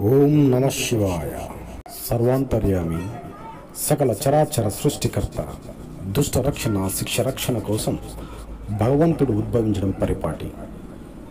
ఓం నమ శివాయ. సర్వాంతర్యామి సకల చరాచర సృష్టికర్త దుష్ట రక్షణ శిక్ష రక్షణ కోసం భగవంతుడు ఉద్భవించడం పరిపాటి.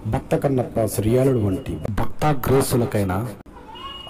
భక్త కన్నప్ప శ్రీయాలుడు వంటి భక్తాగ్రేసులకైనా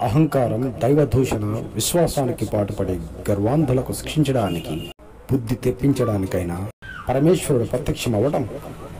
అహంకారం దైవదూషణ విశ్వాసానికి పాటుపడే గర్వాంధులకు శిక్షించడానికి బుద్ధి తెప్పించడానికైనా పరమేశ్వరుడు ప్రత్యక్షమవ్వడం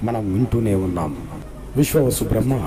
మనం వింటూనే ఉన్నాం. విశ్వవసు బ్రహ్మ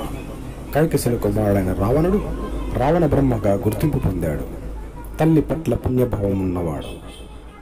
కైకశిల కుమారుడైన రావణుడు రావణ బ్రహ్మగా గుర్తింపు పొందాడు. తల్లి పట్ల పుణ్యభావం ఉన్నవాడు.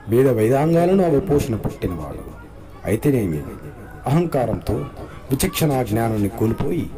వేద వేదాంగాలను అవి పోషణ పుట్టినవాడు. అయితేనేమి? అహంకారంతో విచక్షణ జ్ఞానాన్ని కోల్పోయి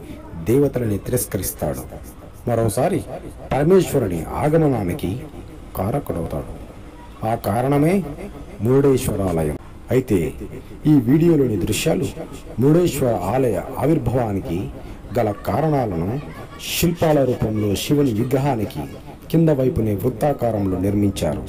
దేవతలని తిరస్కరిస్తాడు. మరోసారి పరమేశ్వరుని ఆగమనానికి కారకుడవుతాడు. ఆ కారణమే మురుడేశ్వరాలయం అయితే ఈ వీడియోలోని దృశ్యాలు మురుడేశ్వర ఆలయ ఆవిర్భావానికి గల కారణాలను శిల్పాల రూపంలో శివుని విగ్రహానికి కింద వైపునే వృత్తాకారంలో నిర్మించారు.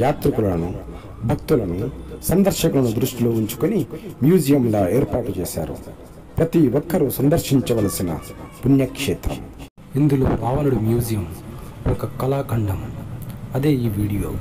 యాత్రికులను భక్తులను సందర్శకులను దృష్టిలో ఉంచుకొని మ్యూజియంలా ఏర్పాటు చేశారు. ప్రతి ఒక్కరూ సందర్శించవలసిన పుణ్యక్షేత్రం. ఇందులో రావణుడి మ్యూజియం ఒక కళాఖండం. అదే ఈ వీడియో.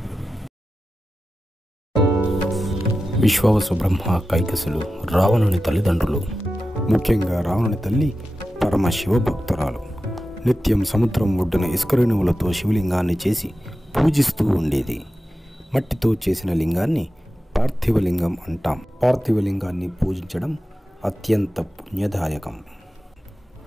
విశ్వావసు బ్రహ్మ కైకసులు రావణుని తల్లిదండ్రులు. ముఖ్యంగా రావణుని తల్లి పరమ శివభక్తురాలు నిత్యం సముద్రం ఒడ్డున ఇసుకరేణువులతో శివలింగాన్ని చేసి పూజిస్తూ ఉండేది. మట్టితో చేసిన లింగాన్ని పార్థివలింగం అంటాం. పార్థివలింగాన్ని పూజించడం అత్యంత పుణ్యదాయకం.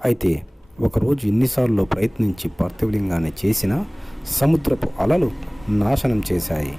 అయితే ఒకరోజు ఎన్నిసార్లు ప్రయత్నించి పార్థివలింగాన్ని చేసినా సముద్రపు అలలు నాశనం చేశాయి.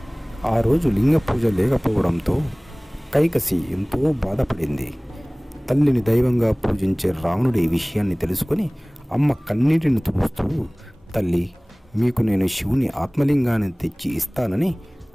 ఆ రోజు లింగ పూజ లేకపోవడంతో కైకసి ఎంతో బాధపడింది. తల్లిని దైవంగా పూజించే రావణుడు ఈ విషయాన్ని తెలుసుకొని అమ్మ కన్నీటిని తూస్తూ తల్లి మీకు నేను శివుని ఆత్మలింగాన్ని తెచ్చి ఇస్తానని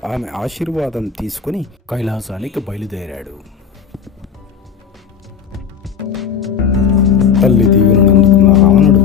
ఆమె ఆశీర్వాదం తీసుకొని కైలాసానికి బయలుదేరాడు. తల్లి దీవులను అందుకున్న రావణుడు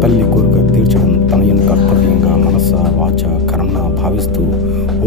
తల్లి కోరిక తీర్చడం తనయన కర్తవ్యంగా మనస వాచ కర్ణ భావిస్తూ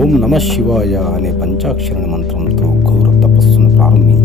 ఓం నమ శివాయ అనే పంచాక్షర మంత్రంతో ఘోర తపస్సును ప్రారంభించారు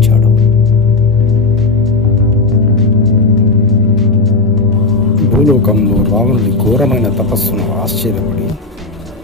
భూలోకంలో రావణుడి ఘోరమైన తపస్సును ఆశ్చర్యపడి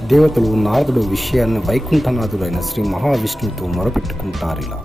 దేవతలు నారదుడు విషయాన్ని వైకుంఠనాథుడైన శ్రీ మహావిష్ణువుతో మొరపెట్టుకుంటారిలా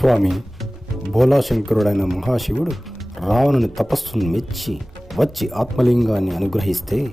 స్వామి భోలాశంకరుడైన మహాశివుడు రావణుని తపస్సును మెచ్చి వచ్చి ఆత్మలింగాన్ని అనుగ్రహిస్తే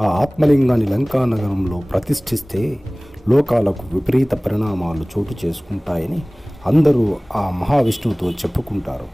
ఆ ఆత్మలింగాన్ని లంకా నగరంలో ప్రతిష్ఠిస్తే లోకాలకు విపరీత పరిణామాలు చోటు చేసుకుంటాయని అందరూ ఆ మహావిష్ణువుతో చెప్పుకుంటారు.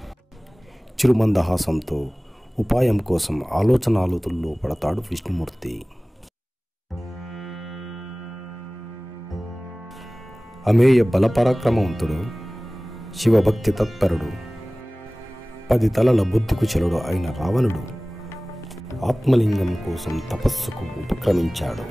చిరుమందహాసంతో ఉపాయం కోసం ఆలోచనాలోతుల్లో పడతాడు విష్ణుమూర్తి. అమేయ బలపరాక్రమవంతుడు శివభక్తి తత్పరుడు పది తలల బుద్ధికు చెలుడు అయిన రావణుడు ఆత్మలింగం కోసం తపస్సుకు ఉపక్రమించాడు.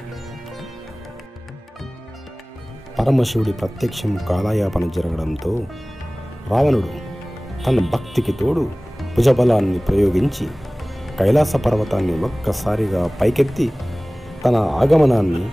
పరమశివుడి ప్రత్యక్షం కాలయాపన జరగడంతో రావణుడు తన భక్తికి తోడు భుజబలాన్ని ప్రయోగించి కైలాస పర్వతాన్ని ఒక్కసారిగా పైకెత్తి తన ఆగమనాన్ని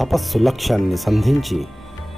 తపస్సు లక్ష్యాన్ని సంధించి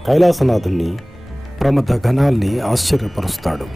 కైలాసనాథుని ప్రమద ఘనాల్ని ఆశ్చర్యపరుస్తాడు.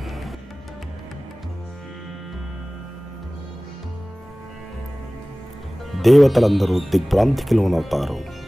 దేవతలందరూ దిగ్భ్రాంతికి లోనవుతారు.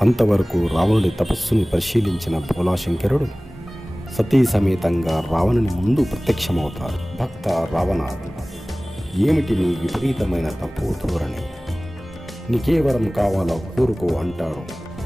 అంతవరకు రావణుడి తపస్సుని పరిశీలించిన భోలాశంకరుడు సతీ సమేతంగా రావణుని ముందు ప్రత్యక్షమవుతారు. భక్త రావణ ఏమిటి నీ విపరీతమైన తపోధోరణి నీకేవరం కావాలో కోరుకో అంటాడు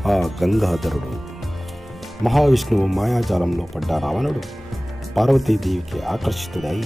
ఆ గంగాధరుడు. మహావిష్ణువు మాయాజాలంలో పడ్డ రావణుడు పార్వతీదేవికి ఆకర్షితుడై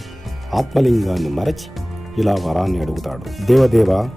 ఆత్మలింగాన్ని మరచి ఇలా వరాన్ని అడుగుతాడు. దేవదేవ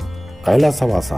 కైలాసవాస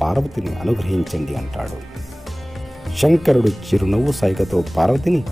పార్వతిని అనుగ్రహించండి అంటాడు. శంకరుడు చిరునవ్వు సైగతో పార్వతిని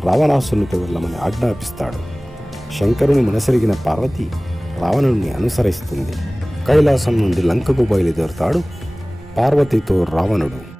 రావణాసునితో వెళ్ళమని ఆజ్ఞాపిస్తాడు. శంకరుని మనసరిగిన పార్వతి రావణుని అనుసరిస్తుంది. కైలాసం నుండి లంకకు బయలుదేరుతాడు పార్వతితో రావణుడు.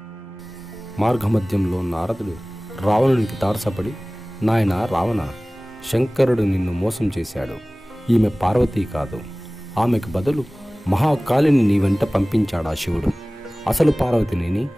మార్గమధ్యంలో నారదుడు రావణునికి తారసపడి నాయన రావణ శంకరుడు నిన్ను మోసం చేశాడు. ఈమె పార్వతి కాదు. ఆమెకు బదులు మహాకాళిని నీ వెంట పంపించాడా శివుడు? అసలు పార్వతిని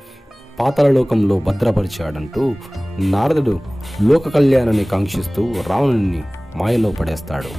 పాతాళలోకంలో భద్రపరిచాడంటూ నారదుడు లోక కళ్యాణాన్ని కాంక్షిస్తూ రావణుని మాయలో పడేస్తాడు.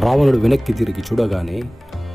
రావణుడు వెనక్కి తిరిగి చూడగానే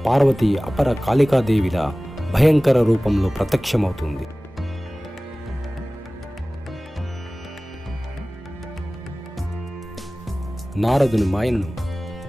పార్వతి అపర కాళికాదేవిలా భయంకర రూపంలో ప్రత్యక్షమవుతుంది. నారదుని మాయను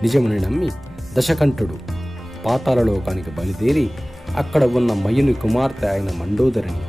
నిజమని నమ్మి దశకంఠుడు పాతాళలోకానికి బయలుదేరి అక్కడ ఉన్న మయుని కుమార్తె అయిన మండోదరిని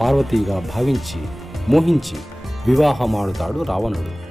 పార్వతీగా భావించి మోహించి వివాహమాడుతాడు రావణుడు.